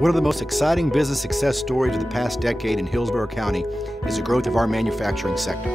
One of the most exciting business success stories of the past decade in Hillsborough County is the growth of our manufacturing sector.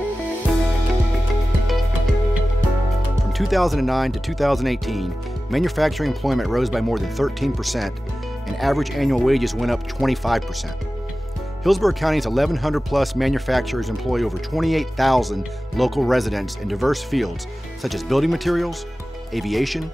From 2009 to 2018, manufacturing employment rose by more than 13%, and average annual wages went up 25%. Hillsborough County's 1,100 plus manufacturers employ over 28,000 local residents in diverse fields such as building materials, aviation,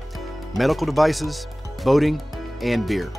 medical devices, boating, and beer.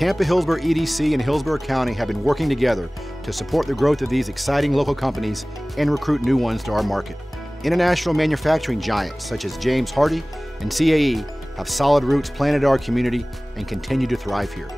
Tampa Hillsborough EDC and Hillsborough County have been working together to support the growth of these exciting local companies and recruit new ones to our market. International manufacturing giants such as James Hardie and CAE have solid roots planted in our community and continue to thrive here.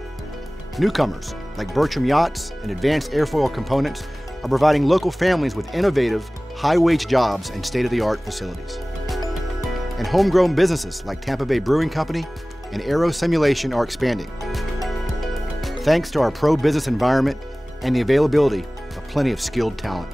Newcomers like Bertram Yachts and Advanced Airfoil Components are providing local families with innovative, high-wage jobs and state-of-the-art facilities. And homegrown businesses like Tampa Bay Brewing Company and Aero Simulation are expanding thanks to our pro-business environment and the availability of plenty of skilled talent.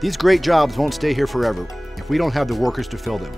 These great jobs won't stay here forever if we don't have the workers to fill them.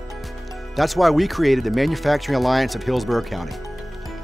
That's why we created the Manufacturing Alliance of Hillsborough County.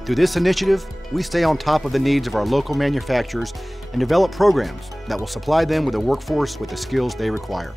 Through this initiative, we stay on top of the needs of our local manufacturers and develop programs that will supply them with a workforce with the skills they require.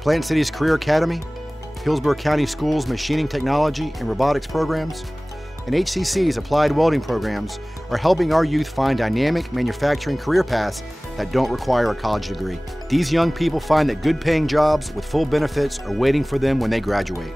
Plant City's Career Academy, Hillsborough County Schools Machining Technology and Robotics programs, and HCC's applied welding programs are helping our youth find dynamic manufacturing career paths that don't require a college degree. These young people find that good paying jobs with full benefits are waiting for them when they graduate.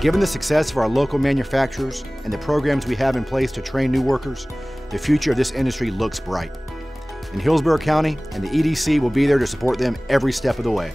Given the success of our local manufacturers and the programs we have in place to train new workers, the future of this industry looks bright. In Hillsborough County and the EDC will be there to support them every step of the way.